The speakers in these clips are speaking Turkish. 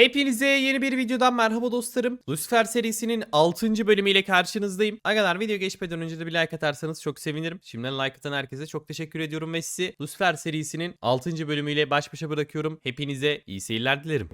Hepinize yeni bir videodan merhaba dostlarım. Lucifer serisinin 6. bölümüyle karşınızdayım. Arkadaşlar video geçmeden önce de bir like atarsanız çok sevinirim. Şimdiden like atan herkese çok teşekkür ediyorum ve sizi Lucifer serisinin 6. bölümüyle baş başa bırakıyorum. Hepinize iyi seyirler dilerim.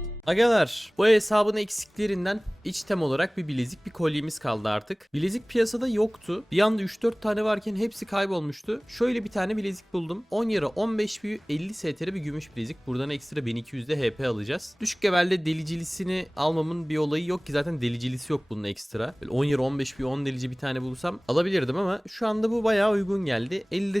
Agalar bu hesabın eksiklerinden iç tem olarak bir bilezik bir kolyemiz kaldı artık. Bilezik piyasada yoktu. Bir anda 3-4 tane varken hepsi kaybolmuştu. Şöyle bir tane bilezik buldum. 10 yarı 15 büyü 50 STR bir gümüş bilezik. Buradan ekstra 1200'de HP alacağız. Düşük levelde delicilisini almamın bir olayı yok ki zaten delicilisi yok bunun ekstra. Böyle 10 yarı 15 büyü 10 delici bir tane bulursam alabilirdim ama şu anda bu bayağı uygun geldi. 50 de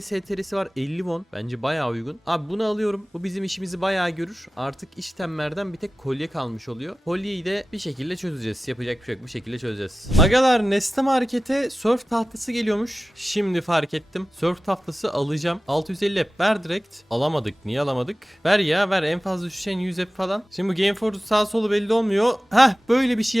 STR'si var 50 won. Bence bayağı uygun. Abi bunu alıyorum. Bu bizim işimizi bayağı görür. Artık iş temlerden bir tek kolye kalmış oluyor. Kolyeyi de bir şekilde çözeceğiz. Yapacak bir şey yok. Bir şekilde çözeceğiz. Agalar Neste Market'e surf tahtası geliyormuş. Şimdi fark ettim. Surf tahtası alacağım. 650 app ver direkt. Alamadık. Niye alamadık? Ver ya ver. En fazla düşen 100 app falan. Şimdi bu Game Force sağ solu belli olmuyor. Heh böyle bir şey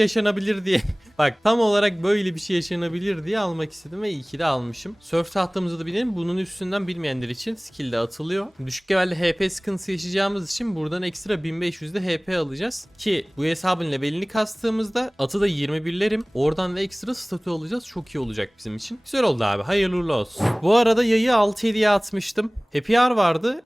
yaşanabilir diye. Bak tam olarak böyle bir şey yaşanabilir diye almak istedim ve iyi ki de almışım. Surf tahtamızı da bilelim. Bunun üstünden bilmeyenler için skill de atılıyor. Düşük levelde HP sıkıntısı yaşayacağımız için buradan ekstra 1500'de HP alacağız. Ki bu hesabın levelini kastığımızda atı da 21'lerim. Oradan da ekstra statü alacağız. Çok iyi olacak bizim için. Güzel oldu abi. Hayırlı olsun. Bu arada yayı 6-7'ye atmıştım. Happy Hour vardı.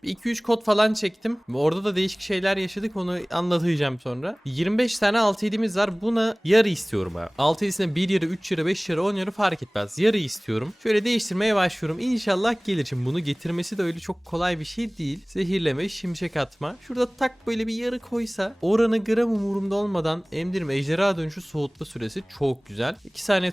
2-3 kod falan çektim. Orada da değişik şeyler yaşadık. Onu anlatacağım sonra. 25 tane 6-7'miz var. Buna yarı istiyorum abi. 6-7'sine 1 yarı, 3 yarı, 5 yarı, 10 yarı fark etmez. Yarı istiyorum. Şöyle değiştirmeye başlıyorum. İnşallah gelir. Şimdi bunu getirmesi de öyle çok kolay bir şey değil. Zehirleme, şimşek atma. Şurada tak böyle bir yarı koysa oranı gram umurumda olmadan emdirme. Ejderha dönüşü soğutma süresi çok güzel. 2 saniye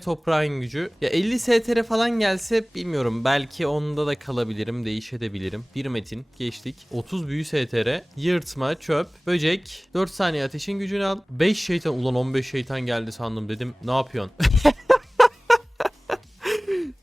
toprağın gücü. Ya 50 STR falan gelse bilmiyorum. Belki onda da kalabilirim. Değişebilirim. Bir metin geçtik. 30 büyü STR. Yırtma, çöp, böcek. 4 saniye ateşin gücünü al. 5 şeytan. Ulan 15 şeytan geldi sandım dedim. Ne yapıyorsun?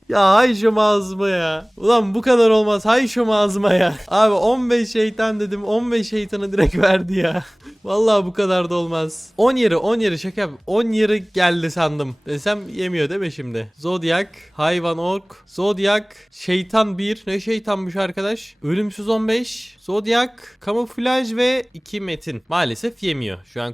Ya hay şu ağzıma ya. Ulan bu kadar olmaz. Hay şu ağzıma ya. Abi 15 şeytan dedim. 15 şeytanı direkt verdi ya. Vallahi bu kadar da olmaz. 10 yeri 10 yeri şaka yap. 10 yeri geldi sandım. Desem yemiyor değil mi şimdi? Zodyak, hayvan ork, Zodyak, şeytan 1. Ne şeytanmış arkadaş? Ölümsüz 15, Zodyak, kamuflaj ve 2 metin. Maalesef yemiyor. Şu an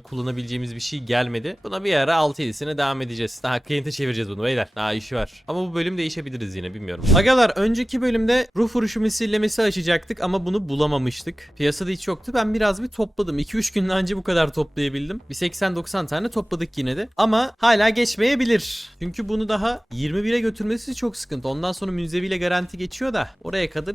kullanabileceğimiz bir şey gelmedi. Buna bir ara 6-7'sine devam edeceğiz. Daha kliente çevireceğiz bunu beyler. Daha işi var. Ama bu bölüm değişebiliriz yine bilmiyorum. Agalar önceki bölümde ruh vuruşu misillemesi açacaktık ama bunu bulamamıştık. Piyasada hiç yoktu. Ben biraz bir topladım. 2-3 gün önce bu kadar toplayabildim. Bir 80-90 tane topladık yine de. Ama hala geçmeyebilir. Çünkü bunu daha 21'e götürmesi çok sıkıntı. Ondan sonra münzeviyle garanti geçiyor da oraya kadar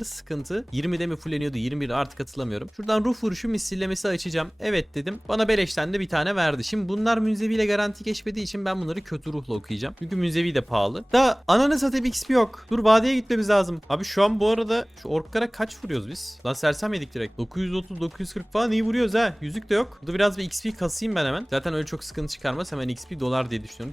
sıkıntı. 20'de mi fulleniyordu 21'de artık hatırlamıyorum. Şuradan ruh vuruşu misillemesi açacağım. Evet dedim. Bana beleşten de bir tane verdi. Şimdi bunlar münzeviyle garanti geçmediği için ben bunları kötü ruhla okuyacağım. Çünkü münzevi de pahalı. Da ananı satayım XP yok. Dur vadeye gitmemiz lazım. Abi şu an bu arada şu orklara kaç vuruyoruz biz? Lan sersem yedik direkt. 930 940 falan iyi vuruyoruz ha. Yüzük de yok. Burada biraz bir XP kasayım ben hemen. Zaten öyle çok sıkıntı çıkarmaz. Hemen XP dolar diye düşünüyorum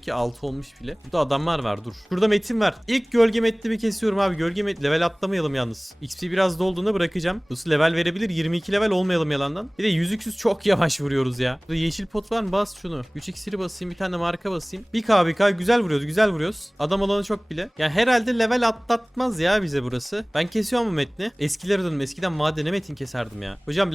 ki 6 olmuş bile. Burada adamlar var dur. Şurada metin var. İlk gölge metni kesiyorum abi. Gölge met level atlamayalım yalnız. XP biraz dolduğunda bırakacağım. Nasıl level verebilir? 22 level olmayalım yalandan. Bir de yüzüksüz çok yavaş vuruyoruz ya. Burada yeşil pot var mı? Bas şunu. 3 iksiri basayım. Bir tane marka basayım. 1k 1k güzel vuruyoruz. Güzel vuruyoruz. Adam olanı çok bile. Yani herhalde level atlatmaz ya bize burası. Ben kesiyorum bu metni. Eskilere döndüm. Eskiden madene metin keserdim ya. Hocam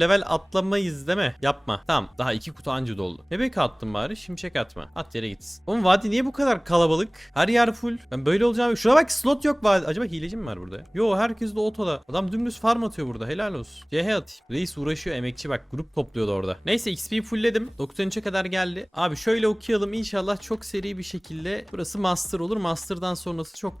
level atlamayız mi? Yapma. Tamam. Daha iki kutu anca doldu. Ne bek attım bari? Şimşek atma. At yere gitsin. Oğlum vadi niye bu kadar kalabalık? Her yer full. Ben böyle olacağım. Şuna bak slot yok vadi. Acaba hileci mi var burada? Yo herkes de otoda. Adam dümdüz farm atıyor burada. Helal olsun. CH atayım. Reis uğraşıyor. Emekçi bak. Grup topluyordu orada. Neyse XP fullledim. 93'e kadar geldi. Abi şöyle okuyalım. İnşallah çok seri bir şekilde. Burası master olur. Master'dan sonrası çok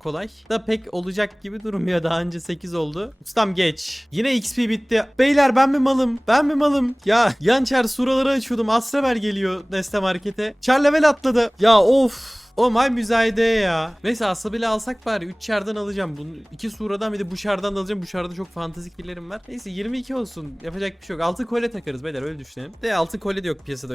kolay. Da pek olacak gibi durmuyor. Daha önce 8 oldu. Ustam geç. Yine XP bitti. Beyler ben mi malım? Ben mi malım? Ya yançer suraları açıyordum. Asrever geliyor Neste Market'e. Char level atladı. Ya of. O may müzayede ya. Neyse asla bile alsak bari 3 şardan alacağım. Bunu iki suradan bir de bu şardan da alacağım. Bu şarda çok fantastik birilerim var. Neyse 22 olsun. Yapacak bir şey yok. Altı kolye takarız beyler öyle düşünelim. De altı kolye de yok piyasada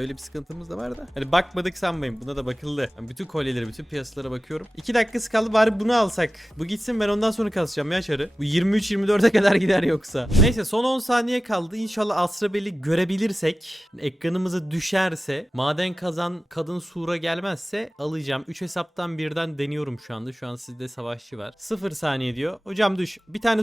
öyle bir sıkıntımız da var da. Hani bakmadık sanmayın. Buna da bakıldı. Ben bütün kolyeleri, bütün piyasalara bakıyorum. 2 dakikası kaldı bari bunu alsak. Bu gitsin ben ondan sonra kasacağım ya çarı. Bu 23-24'e kadar gider yoksa. Neyse son 10 saniye kaldı. İnşallah Asrabel'i görebilirsek, ekranımıza düşerse, maden kazan kadın sura gelmezse alacağım. 3 hesaptan birden deniyorum şu anda. Şu an sizde savaşçı var. 0 saniye diyor. Hocam düş. Bir tane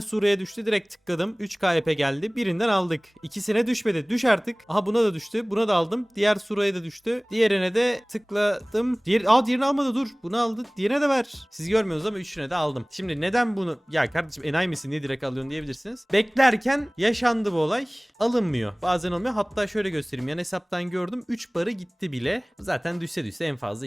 Suriye düştü. Direkt tıkladım. 3 KP geldi. Birinden aldık. İkisine düşmedi. Düş artık. Aha buna da düştü. Buna da aldım. Diğer Suriye de düştü. Diğerine de tıkladım. Diğer Aa diğerini almadı dur. Bunu aldı. Diğerine de ver. Siz görmüyorsunuz ama üçüne de aldım. Şimdi neden bunu ya kardeşim enayi misin niye direkt alıyorsun diyebilirsiniz. Beklerken yaşandı bu olay. Alınmıyor. Bazen olmuyor. Hatta şöyle göstereyim. Yan hesaptan gördüm. 3 barı gitti bile. Zaten düşse düşse en fazla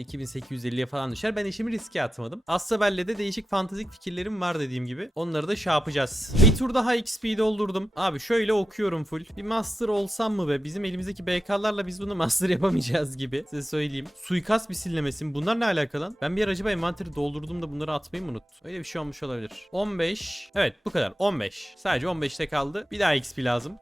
2850'ye falan düşer. Ben işimi riske atmadım. Astabel'le de değişik fantastik fikirlerim var dediğim gibi. Onları da şey yapacağız. Bir tur daha XP doldurdum. Abi şöyle okuyorum full. Bir master olsam mı be? Bizim elimizdeki BK'larla biz bunu master yapamayacağız gibi. Size söyleyeyim. Suikast misillemesi mi? Bunlar ne alakalı lan? Ben bir ara acaba envanteri doldurdum da bunları atmayı mı unuttum? Öyle bir şey olmuş olabilir. 15. Evet bu kadar. 15. Sadece 15'te kaldı. Bir daha XP lazım.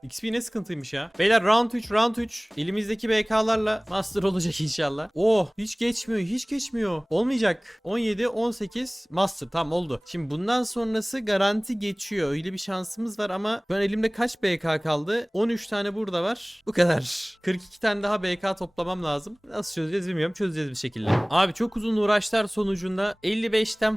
XP ne sıkıntıymış ya. Beyler round 3 round 3. Elimizdeki BK'larla master olacak inşallah. Oh hiç geçmiyor hiç geçmiyor. Olmayacak. 17 18 master tamam oldu. Şimdi bundan sonrası garanti geçiyor. Öyle bir şansımız var ama ben elimde kaç BK kaldı? 13 tane burada var. Bu kadar. 42 tane daha BK toplamam lazım. Nasıl çözeceğiz bilmiyorum. Çözeceğiz bir şekilde. Abi çok uzun uğraşlar sonucunda 55'ten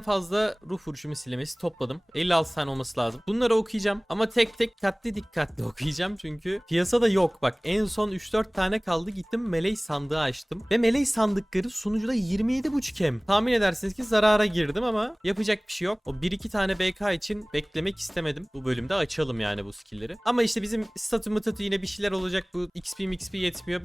fazla ruh vuruşu misillemesi topladım. 56 tane olması lazım. Bunları okuyacağım ama tek tek dikkatli dikkatli okuyacağım çünkü piyasada yok. Bak en son 3-4 tane kaldı gittim melek sandığı açtım. Ve melek sandıkları sunucuda 27.5 hem. Tahmin edersiniz ki zarara girdim ama yapacak bir şey yok. O 1-2 tane BK için beklemek istemedim. Bu bölümde açalım yani bu skill'leri. Ama işte bizim statü mıtatü yine bir şeyler olacak. Bu XP XP yetmiyor.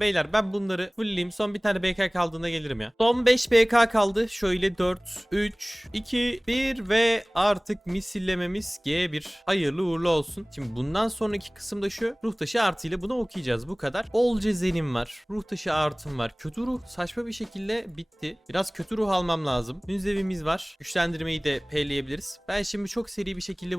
Beyler ben bunları fullleyeyim. Son bir tane BK kaldığında gelirim ya. Son 5 BK kaldı. Şöyle 4, 3, 2, 1 ve artık misillememiz G1. Hayırlı uğurlu olsun. Şimdi bundan sonraki kısımda şu. Ruh taşı artıyla bunu okuyacağız. Bu kadar. Bolca zenim var. Ruh taşı artım var. Kötü ruh saçma bir şekilde bitti. Biraz kötü ruh almam lazım. Münzevimiz var. Güçlendirmeyi de paylayabiliriz. Ben şimdi çok seri bir şekilde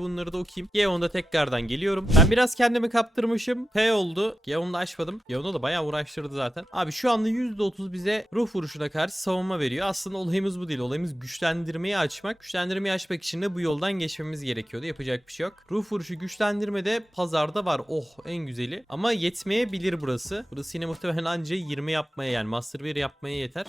bunları da okuyayım. G10'da tekrardan geliyorum. Ben biraz kendimi kaptırmışım. P oldu. G10'da açmadım. G10'da da bayağı uğraştırdı zaten. Abi şu anda %30 bize ruh vuruşuna karşı savunma veriyor. Aslında olayımız bu değil. Olayımız güçlendirmeyi açmak. Güçlendirmeyi açmak için de bu yoldan geçmemiz gerekiyordu. Yapacak bir şey yok. Ruh vuruşu güçlendirme de pazarda var. Oh en güzeli. Ama yetmeyebilir burası. Burası yine muhtemelen anca 20 yapmaya yani Master 1 yapmaya yeter.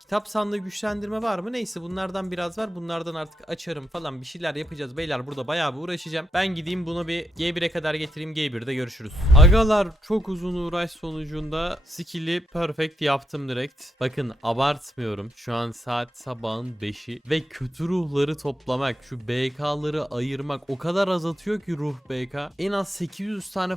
Kitap sandığı güçlendirme var mı? Neyse bunlardan biraz var. Bunlardan artık açarım falan bir şeyler yapacağız. Beyler burada bayağı bir uğraşacağım. Ben gideyim bunu bir G1'e kadar getireyim. G1'de görüşürüz. Agalar çok uzun uğraş sonucunda skill'i perfect yaptım direkt. Bakın abartmıyorum. Şu an saat sabahın 5'i ve kötü ruhları toplamak, şu BK'ları ayırmak o kadar azaltıyor ki ruh BK. En az 800 tane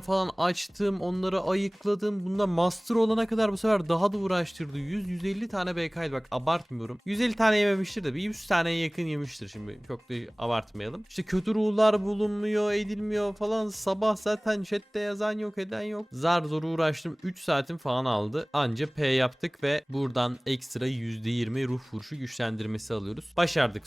falan açtım, onları ayıkladım. Bunda master olana kadar bu sefer daha da uğraştırdı. 100-150 tane BK'ydı bak abartmıyorum. 150 tane yememiştir de bir 100 taneye yakın yemiştir şimdi. Çok da abartmayalım. İşte kötü ruhlar bulunmuyor, edilmiyor falan. Sabah zaten chatte yazan yok, eden yok. Zar zor uğraştım. 3 saatim falan aldı. Anca P yaptık ve buradan ekstra %20 ruh vuruşu güçlendirmesi alıyoruz. Başardık.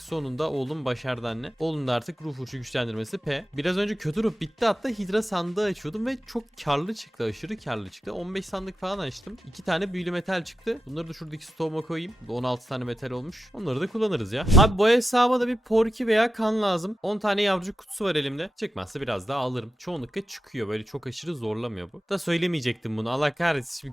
Sonunda oğlum başardı anne. Oğlum da artık ruh vuruşu güçlendirmesi P. Biraz önce kötü ruh bitti hatta hidra sandığı açıyordum ve çok karlı çıktı. Aşırı karlı çıktı. 15 sandık falan açtım. 2 tane büyülü metal çıktı. Bunları da şuradaki stoğuma koyayım. 16 tane metal olmuş. Onları da kullanırız ya. Abi bu hesaba da bir porki veya kan lazım. 10 tane yavrucuk kutusu var elimde. Çıkmazsa biraz daha alırım. Çoğunlukla çıkıyor. Böyle çok aşırı zorlamıyor bu. Da söylemeyecektim bunu. Allah kahretsin.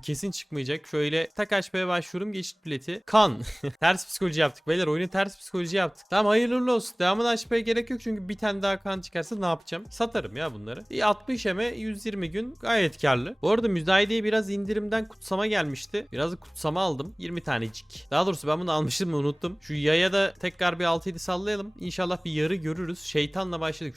Kesin çıkmayacak. Şöyle tak açmaya başlıyorum. Geçit bileti. Kan. ters psikoloji yaptık. Beyler oyunu ters psikoloji yaptık. Tamam hayırlı olsun. Devamını açmaya gerek yok. Çünkü bir tane daha kan çıkarsa ne yapacağım? Satarım ya bunları. Bir 60 eme 120 gün gayet karlı. Bu arada müzayedeye biraz indirimden kutsama gelmişti. Biraz da kutsama aldım. 20 tanecik. Daha doğrusu ben bunu almıştım mı unuttum. Şu yaya da tekrar bir 6-7 sallayalım. İnşallah bir yarı görürüz. Şeytanla başladık.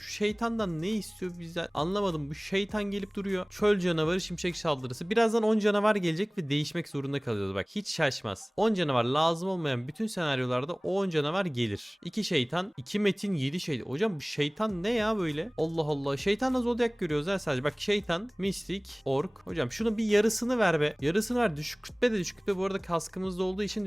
Şu şeytandan ne istiyor bizden? Anlamadım. Bu şeytan gelip duruyor. Çöl canavarı şimşek saldırısı. Birazdan 10 canavar gelecek ve değişmek zorunda kalıyordu. Bak hiç şaşmaz. 10 canavar lazım olmayan bütün senaryolarda o 10 canavar gelir. 2 şeytan, 2 metin, 7 şey. Hocam bu şeytan ne ya böyle? Allah Allah. Şeytanla zodyak görüyoruz ha sadece. Bak şeytan, mistik, ork. Hocam şunu bir yarısını ver be. Yarısını ver. Düşük rütbe de düşük rütbe. Bu arada kaskımızda olduğu için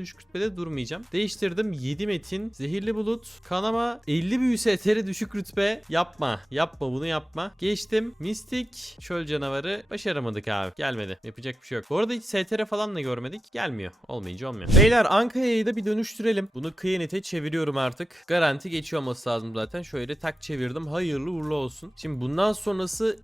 düşük rütbede durmayacağım. Değiştirdim. 7 metin, zehirli bulut, kanama, 50 büyüsü eteri düşük rütbe. Yapma. Yapma bunu yapma. Geçtim. Mistik, çöl canavarı. Başaramadık abi. Gelmedi. Yapacak bir şey yok. Bu arada hiç STR falan da görmedik. Gelmiyor. Olmayınca olmuyor. Beyler Anka'yı da bir dönüştürelim. Bunu kıyanete çeviriyorum artık. Garanti geçiyor olması lazım zaten. Şöyle tak çevirdim. Hayırlı uğurlu olsun. Şimdi bundan sonrası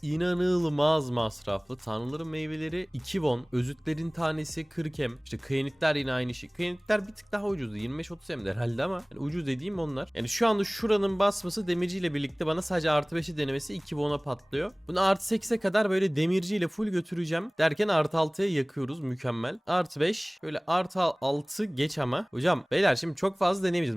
inanılmaz masraflı. Tanrıların meyveleri 2 won. Özütlerin tanesi 40 hem. İşte kıyanetler yine aynı şey. Kıyanetler bir tık daha ucuzdu. 25-30 25-30 hem de herhalde ama yani ucuz dediğim onlar. Yani şu anda şuranın basması demirciyle birlikte bana sadece artı 5'i denemesi 2 bona patlıyor. Bunu artı 8'e kadar böyle demirciyle full götüreceğim. Derken artı 6'ya yakıyoruz mükemmel. Artı 5 böyle artı 6 geç ama. Hocam beyler şimdi çok fazla denemeyeceğiz.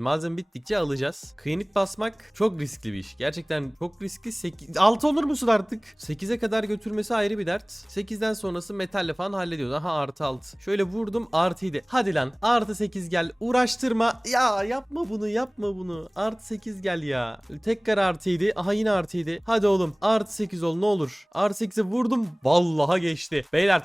Malzeme bittikçe alacağız. Kıyanit basmak çok riskli bir iş. Gerçekten çok riskli. 8, 6 olur musun artık? 8'e kadar götürmesi ayrı bir dert. 8'den sonrası metalle falan hallediyoruz. Aha artı 6. Şöyle vurdum artı 7. Hadi lan artı 8 gel. Uğraştırma. Ya yapma bunu yapma bunu. Artı 8 gel ya. Tekrar artı 7. Aha yine artı 7. Hadi oğlum artı 8 ol ne olur. Artı 8'e vurdum. Vallahi geçti. Beyler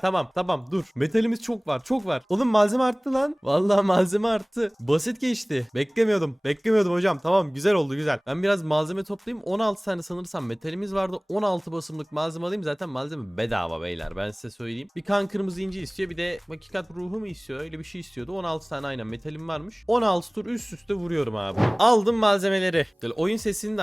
tamam tamam dur. Metalimiz çok var çok var. Oğlum malzeme arttı lan. Vallahi malzeme arttı. Basit geçti. Beklemiyordum. Beklemiyordum hocam. Tamam güzel oldu güzel. Ben biraz malzeme toplayayım. 16 tane sanırsam metalimiz vardı. 16 basımlık malzeme alayım. Zaten malzeme bedava beyler. Ben size söyleyeyim. Bir kan kırmızı inci istiyor. Bir de hakikat ruhu mu istiyor? Öyle bir şey istiyordu. 16 tane aynen metalim varmış. 16 tur üst üste vuruyorum abi. Aldım malzemeleri. Oyun sesini de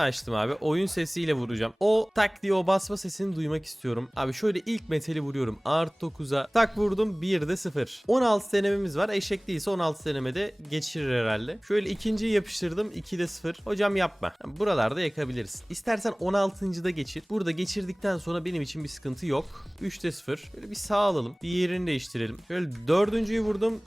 açtım abi. Oyun sesiyle vuracağım. O tak diye o basma sesini duymak istiyorum. Abi şöyle ilk metali vuruyorum. Art 9'a tak vurdum. 1'de 0. 16 denememiz var. Eşek değilse 16 denemede geçirir herhalde. Şöyle ikinciyi yapıştırdım. 2'de 0. Hocam yapma. Buralarda yakabiliriz. İstersen 16. da geçir. Burada geçirdikten sonra benim için bir sıkıntı yok. 3'te 0. Böyle bir sağ alalım. Bir yerini değiştirelim. Şöyle dördüncüyü vurdum.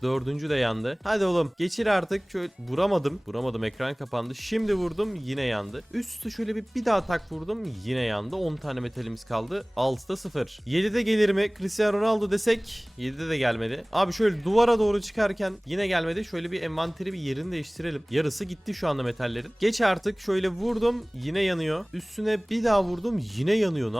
Dördüncü de yandı. Hadi oğlum geçir artık. Şöyle vuramadım. Vuramadım ekran kapandı. Şimdi vurdum yine yandı. Üstü şöyle bir, bir daha tak vurdum. Yine yandı. 10 tane metalimiz kaldı. 6'da 0. 7'de gelir mi? Cristiano Ronaldo desek 7'de de gelmedi. Abi şöyle duvara doğru çıkarken yine gelmedi. Şöyle bir envanteri bir yerini değiştirelim. Yarısı gitti şu anda metallerin. Geç artık. Şöyle vurdum. Yine yanıyor. Üstüne bir daha vurdum. Yine yanıyor. Ne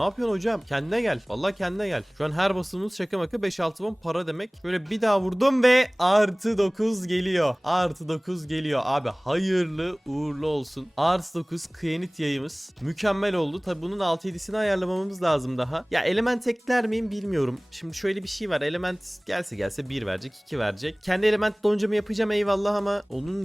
yapıyorsun hocam? Kendine gel. Vallahi kendine gel. Şu an her basımımız şaka maka 5-6 bon para demek. Böyle bir daha vurdum ve artı 9 geliyor. Artı 9 geliyor. Abi hayırlı uğurlu olsun. Artı 9 kıyanit yayımız. Mükemmel oldu. Tabi bunun 6-7'sini ayarlamamız lazım daha. Ya element ekler miyim bilmiyorum. Şimdi şöyle bir şey var. Element gelse gelse 1 verecek 2 verecek. Kendi element doncamı yapacağım eyvallah ama onun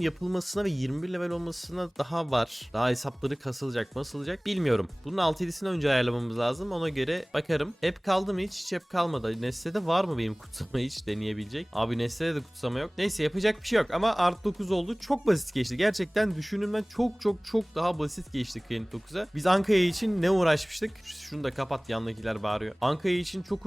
yapılmasına ve 21 level olmasına daha var. Daha hesapları kasılacak masılacak bilmiyorum. Bunun 6-7'sini önce ayarlamamız lazım. Ona göre bakarım. App kaldı mı hiç? Hiç app kalmadı. Nesne'de var mı benim kutsama hiç deneyebilecek? Abi Nesne'de de kutsama yok. Neyse yapacak bir şey yok ama art 9 oldu. Çok basit geçti. Gerçekten düşündüğümden çok çok çok daha basit geçti Kıyanet 9'a. Biz Ankaya için ne uğraşmıştık? Şunu da kapat yandakiler bağırıyor. Ankaya için çok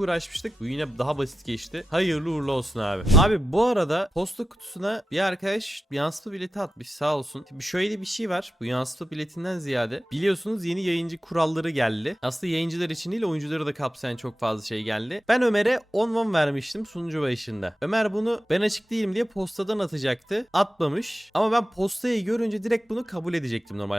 uğraşmıştık. Bu yine daha basit geçti. Hayırlı uğurlu olsun abi. Abi bu arada posta kutusuna bir arkadaş yansıtma bileti atmış sağ olsun. Bir şöyle bir şey var. Bu yansıtma biletinden ziyade biliyorsunuz yeni yayıncı kuralları geldi. Aslında yayıncılar için değil oyuncuları da kapsayan çok fazla şey geldi. Ben Ömer'e 10 won vermiştim sunucu başında. Ömer bunu ben açık değilim diye postadan atacaktı. Atmamış. Ama ben postayı görünce direkt bunu kabul edecektim normal.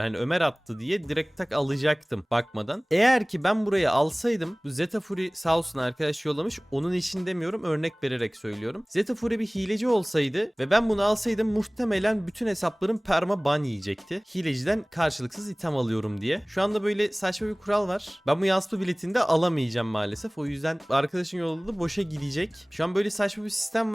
Hani Ömer attı diye direkt tak alacaktım bakmadan. Eğer ki ben burayı alsaydım Zeta Fury sağ olsun arkadaş yollamış. Onun için demiyorum örnek vererek söylüyorum. Zeta Fury bir hileci olsaydı ve ben bunu alsaydım muhtemelen bütün hesaplarım perma ban yiyecekti. Hileciden karşılıksız item alıyorum diye. Şu anda böyle saçma bir kural var. Ben bu yansıtma biletini de alamayacağım maalesef. O yüzden arkadaşın yolladığı boşa gidecek. Şu an böyle saçma bir sistem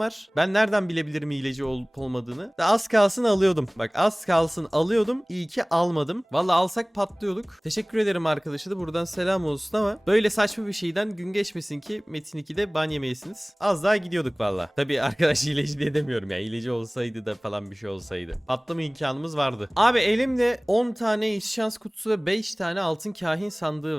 var. Ben nereden bilebilirim hileci olup olmadığını? Da az kalsın alıyordum. Bak az kalsın alıyordum. İyi ki almadım. Valla alsak patlıyorduk. Teşekkür ederim arkadaşa da buradan selam olsun ama böyle saçma bir şeyden gün geçmesin ki Metin 2'de ban yemeyesiniz. Az daha gidiyorduk valla. Tabi arkadaş hileci diye demiyorum ya. Hileci olsaydı da falan bir şey olsaydı. Patlama imkanımız vardı. Abi elimde 10 tane iş şans kutusu ve 5 tane altın kahin sandığı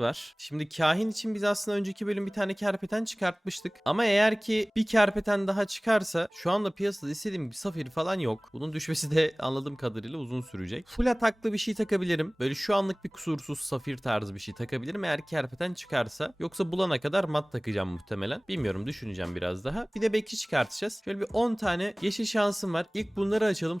var. Şimdi kahin için biz aslında önceki bölüm bir tane kerpeten çıkartmıştık. Ama eğer ki bir kerpeten daha çıkarsa şu anda piyasada istediğim bir safir falan yok. Bunun düşmesi de anladığım kadarıyla uzun sürecek. Full ataklı bir şey takabilirim. Böyle şu anlık bir kusursuz safir tarzı bir şey takabilirim eğer kerpeten çıkarsa. Yoksa bulana kadar mat takacağım muhtemelen. Bilmiyorum düşüneceğim biraz daha. Bir de bekçi çıkartacağız. Şöyle bir 10 tane yeşil şansım var. İlk bunları açalım.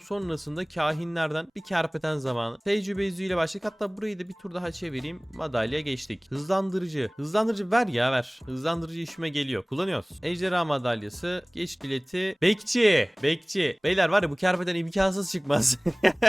Sonrasında kahinlerden bir kerpeten zamanı. Tecrübe yüzüğüyle başladık. Hatta burayı da bir tur daha çevireyim. Madalya geçtik. Hızlandırıcı. Hızlandırıcı ver ya ver. Hızlandırıcı işime geliyor. Kullanıyoruz. Ejderha madalyası. Geç bileti. Bekçi. Bekçi. Beyler var ya bu kerpeten imkansız çıkmaz.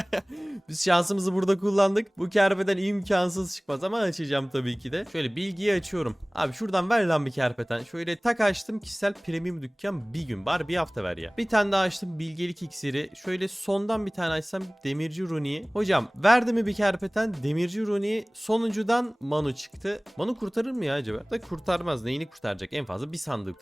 Biz şansımızı burada kullandık. Bu kerpeten imkansız çıkmaz ama açacağım tabii ki de. Şöyle bilgiyi açıyorum. Abi şuradan ver lan bir kerpeten. Şöyle tak açtım kişisel premium dükkan bir gün. Bari bir hafta ver ya. Bir tane daha açtım bilgelik iksiri. Şöyle sondan bir tane açsam demirci runiği. Hocam verdi mi bir kerpeten demirci runiği sonuncudan Manu çıktı. Manu kurtarır mı ya acaba? Da kurtarmaz. Neyini kurtaracak? En fazla bir sandık.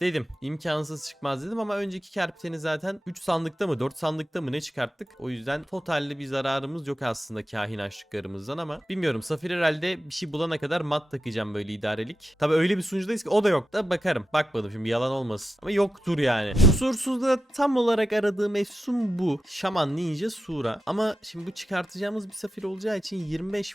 Dedim imkansız çıkmaz dedim ama önceki kerpeteni zaten 3 sandıkta mı 4 sandıkta mı ne ne çıkarttık. O yüzden totalde bir zararımız yok aslında kahin açtıklarımızdan ama bilmiyorum Safir herhalde bir şey bulana kadar mat takacağım böyle idarelik. Tabi öyle bir sunucudayız ki o da yok da bakarım. Bakmadım şimdi yalan olmasın. Ama yoktur yani. Kusursuzda tam olarak aradığım efsun bu. Şaman Ninja Sura. Ama şimdi bu çıkartacağımız bir Safir olacağı için 25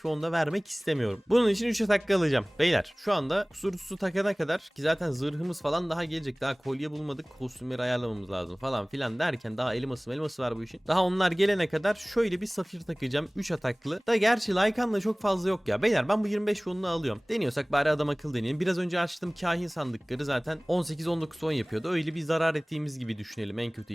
fonda vermek istemiyorum. Bunun için 3 atak alacağım. Beyler şu anda kusursuzu takana kadar ki zaten zırhımız falan daha gelecek. Daha kolye bulmadık. Kostümleri ayarlamamız lazım falan filan derken daha elması elması var bu işin. Daha onlar gelene kadar şöyle bir Safir takacağım. 3 ataklı. Da gerçi Lycan'da çok fazla yok ya. Beyler ben bu 25 fonunu alıyorum. Deniyorsak bari adam akıl deneyelim. Biraz önce açtım kahin sandıkları zaten 18-19 fon yapıyordu. Öyle bir zarar ettiğimiz gibi düşünelim en kötü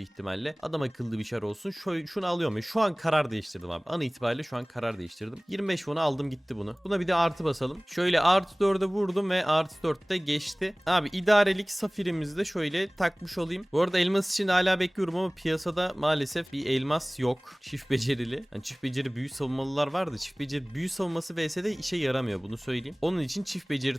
ihtimalle. Adam akıllı bir şar olsun. Şöyle, şunu alıyorum. ya. Şu an karar değiştirdim abi. An itibariyle şu an karar değiştirdim. 25 fonu aldım gitti bunu. Buna bir de artı basalım. Şöyle artı 4'e vurdum ve artı 4'te geçti. Abi idarelik safirimizi de şöyle takmış olayım. Bu arada elmas için hala bekliyorum ama piyasada maalesef bir elmas yok. Çift becerili. Yani çift beceri büyü savunmalılar vardı. Çift beceri büyü savunması vs'de işe yaramıyor bunu söyleyeyim. Onun için çift beceri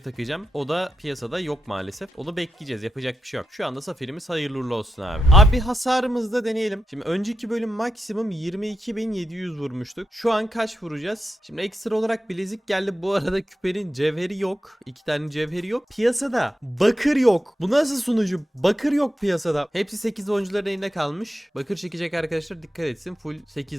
takacağım. O da piyasada yok maalesef. Onu bekleyeceğiz. Yapacak bir şey yok. Şu anda safirimiz hayırlı uğurlu olsun abi. Abi hasarımızı da deneyelim. Şimdi önceki bölüm maksimum 22.700 vurmuştuk. Şu an kaç vuracağız? Şimdi ekstra olarak bilezik geldi. Bu arada küpenin cevheri yok. İki tane cevheri yok. Piyasada bakır yok. Bu nasıl sunucu? Bakır yok piyasada. Hepsi 8 oyuncuların elinde kalmış. Bakır çekecek arkadaşlar dikkat etsin. Full 8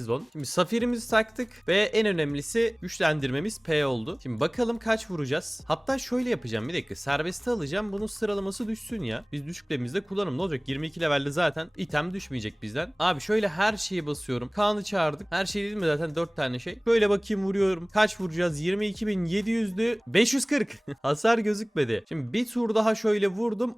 won. Şimdi safirimizi taktık ve en önemlisi güçlendirmemiz P oldu. Şimdi bakalım kaç vuracağız. Hatta şöyle yapacağım bir dakika. Serbeste alacağım. Bunun sıralaması düşsün ya. Biz düşüklerimizde kullanalım. Ne olacak? 22 levelde zaten item düşmeyecek bizden. Abi şöyle her şeyi basıyorum. Kaan'ı çağırdık. Her şey değil mi zaten 4 tane şey. Şöyle bakayım vuruyorum. Kaç vuracağız? 22.700'dü. 540. Hasar gözükmedi. Şimdi bir tur daha şöyle vurdum.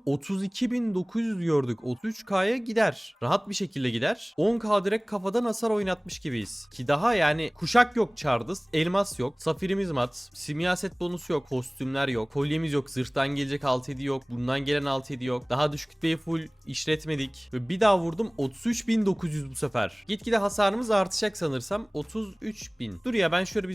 32.900 gördük. 33K'ya gider. Rahat bir şekilde gider. 10K direkt kafadan hasar oynatmış gibiyiz. Ki daha yani kuşak yok çardız. Elmas yok. Safirimiz mat. Simyaset bonusu yok. Kostümler yok. Kolyemiz yok. Zırhtan gelecek 6-7 yok. Bundan gelen 6-7 yok. Daha düşük kütleyi full işletmedik. Ve bir daha vurdum. 33.900 bu sefer. Gitgide hasarımız artacak sanırsam. 33.000. Dur ya ben şöyle bir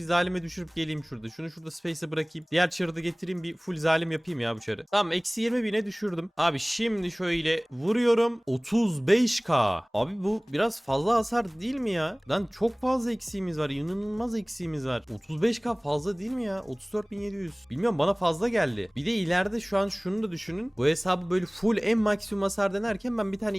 zalime düşürüp geleyim şurada. Şunu şurada space'e bırakayım. Diğer çarı da getireyim bir full zalim yapayım ya bu çarı. Tamam eksi 20 bine düşürdüm. Abi şimdi şöyle vuruyorum. 35k. Abi bu biraz fazla hasar değil mi ya? Lan çok fazla eksiğimiz var. İnanılmaz eksiğimiz var. 35k fazla değil mi ya? 34.700. Bilmiyorum bana fazla geldi. Bir de ileride şu an şunu da düşünün. Bu hesabı böyle full en maksimum hasar denerken ben bir tane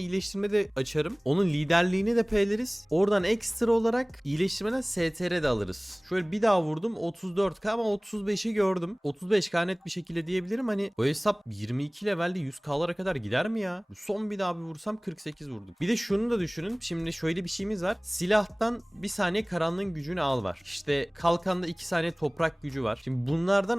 iyileştirme de açarım. Onun liderliğini de peyleriz. Oradan ekstra olarak iyileştirmeden STR de alırız. Şöyle bir daha vurdum 34k ama 35'i gördüm. 35k net bir şekilde diyebilirim. Hani bu hesap 22 levelde 100k'lara kadar gider mi ya? Son bir daha bir vursam 48 vurduk. Bir de şunu da düşünün. Şimdi şöyle bir şeyimiz var. Silahtan bir saniye karanlığın gücünü al var. İşte kalkanda 2 saniye toprak gücü var. Şimdi bunlardan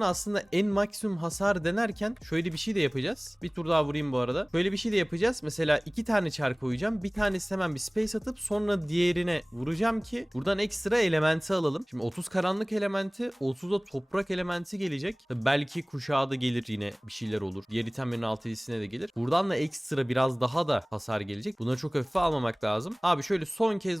aslında en maksimum hasar denerken şöyle bir şey de yapacağız. Bir tur daha vurayım bu arada. Şöyle bir şey de yapacağız. Mesela iki tane çar koyacağım. Bir tanesi hemen bir space atıp sonra diğerine vuracağım ki buradan ekstra elementi alalım. Şimdi 30 karanlık elementi 30'da toprak elementi gelecek. Belki kuşağı da gelir yine bir şeyler olur. Diğer itemlerin alt de gelir. Buradan da ekstra biraz daha da hasar gelecek. Bunları çok hafife almamak lazım. Abi şöyle son kez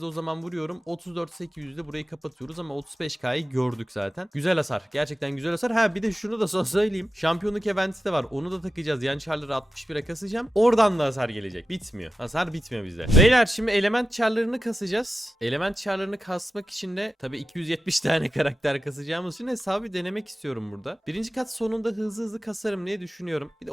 de o zaman vuruyorum. 34.800'de burayı kapatıyoruz ama 35k'yı gördük zaten. Güzel hasar. Gerçekten güzel hasar. Ha bir de şunu da söyleyeyim. Şampiyonluk eventi de var. Onu da takacağız. Yan çarları 61'e kasacağım. Oradan da hasar gelecek. Bitmiyor. Hasar bitmiyor bizde. Beyler şimdi element çarlarını kasacağız. Element çarlarını kasmak için de tabii 270 tane karakter kasacağımız için hesabı denemek istiyorum burada. Birinci kat sonunda hızlı hızlı kasarım diye düşünüyorum. Bir de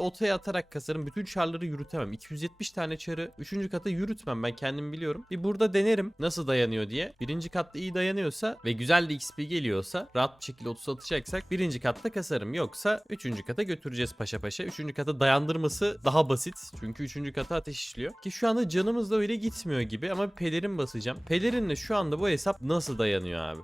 otoya atarak kasarım. Bütün çarları yürütemem. 270 tane çarı 3. kata yürütmem ben kendim biliyorum. Bir burada denerim nasıl dayanıyor diye. Birinci katta iyi dayanıyorsa ve güzel de XP geliyorsa rahat bir şekilde 30 atacaksak birinci katta kasarım. Yoksa 3. kata götüreceğiz paşa paşa. 3. kata dayandırması daha basit. Çünkü 3. kata ateş işliyor. Ki şu anda canımız da öyle gitmiyor gibi ama pelerin basacağım. Pelerinle şu anda bu hesap nasıl dayanıyor abi?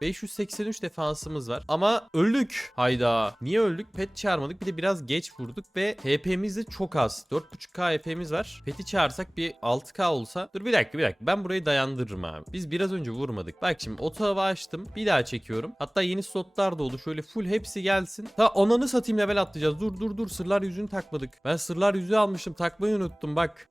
583 defansımız var ama öldük. Hayda. Niye öldük? Pet çağırmadık. Bir de biraz geç vurduk ve HP'miz de çok az. 4.5k HP'miz var. Pet'i çağırsak bir 6k olsa. Dur bir dakika bir dakika. Ben burayı dayandırırım abi. Biz biraz önce vurmadık. Bak şimdi oto hava açtım. Bir daha çekiyorum. Hatta yeni slotlar da oldu. Şöyle full hepsi gelsin. Ta onanı satayım level atlayacağız. Dur dur dur. Sırlar yüzünü takmadık. Ben sırlar yüzüğü almıştım. Takmayı unuttum bak.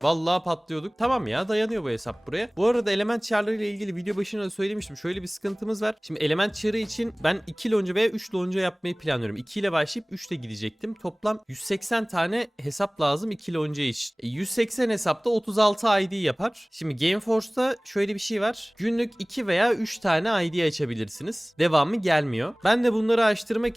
Vallahi patlıyorduk. Tamam ya dayanıyor bu hesap buraya. Bu arada element çarları ile ilgili video başında da söylemiştim. Şöyle bir sıkıntımız var. Şimdi element çarı için ben 2 lonca veya 3 lonca yapmayı planlıyorum. 2 ile başlayıp 3 ile gidecektim. Toplam 180 tane hesap lazım 2 lonca için. E, 180 hesapta 36 ID yapar. Şimdi Gameforce'da şöyle şöyle bir şey var. Günlük 2 veya 3 tane ID açabilirsiniz. Devamı gelmiyor. Ben de bunları açtırmak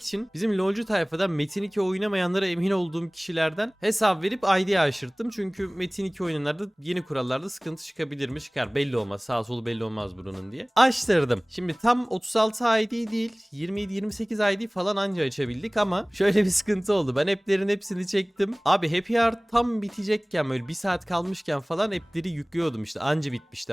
için bizim LoL'cu tayfada Metin 2 oynamayanlara emin olduğum kişilerden hesap verip ID açtırttım. Çünkü Metin 2 oyunlarda yeni kurallarda sıkıntı çıkabilir mi? Çıkar. Belli olmaz. Sağ solu belli olmaz bunun diye. Açtırdım. Şimdi tam 36 ID değil 27-28 ID falan anca açabildik ama şöyle bir sıkıntı oldu. Ben app'lerin hepsini çektim. Abi Happy Hour tam bitecekken böyle bir saat kalmışken falan app'leri yüklüyordum işte. Anca bitmişti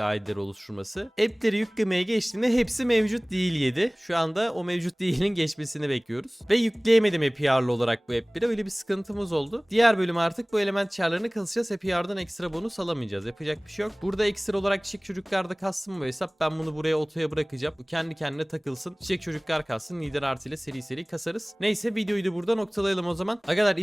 ID'ler oluşturması. App'leri yüklemeye geçtiğimde hepsi mevcut değil yedi. Şu anda o mevcut değilin geçmesini bekliyoruz. Ve yükleyemedim Hour'lı olarak bu app'leri. Öyle bir sıkıntımız oldu. Diğer bölüm artık bu element çarlarını kasacağız. Happy Hour'dan ekstra bonus alamayacağız. Yapacak bir şey yok. Burada ekstra olarak çiçek çocuklarda kastım bu hesap. Ben bunu buraya otoya bırakacağım. Bu kendi kendine takılsın. Çiçek çocuklar kalsın. Lider artıyla seri seri kasarız. Neyse videoyu da burada noktalayalım o zaman. Arkadaşlar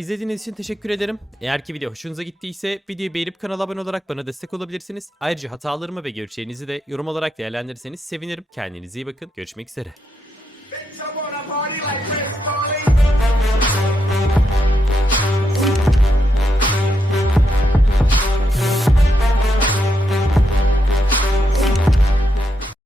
izlediğiniz için teşekkür ederim. Eğer ki video hoşunuza gittiyse videoyu beğenip kanala abone olarak bana destek olabilirsiniz. Ayrıca hatalarımı ve görüşlerinizi de yorum olarak değerlendirirseniz sevinirim. Kendinize iyi bakın. Görüşmek üzere.